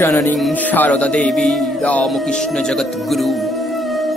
जननीं शारदादेवी रामकृष्णजगद्गुरु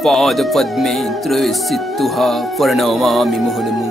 पादपद्मे त्रयसित्तुहा प्रणमामि मुहुर्मु।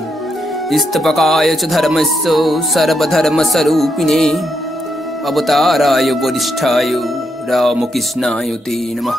स्तपकाय च धर्मस्य सर्वधर्मस्वरूपिणे अवताराय वरिष्ठाय रामकृष्णाय ते नमः।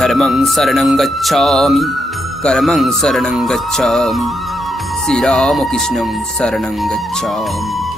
धर्मं शरणं गच्छामि कर्मं शरणं गच्छामि श्रीरामकृष्णं शरणं गच्छामि।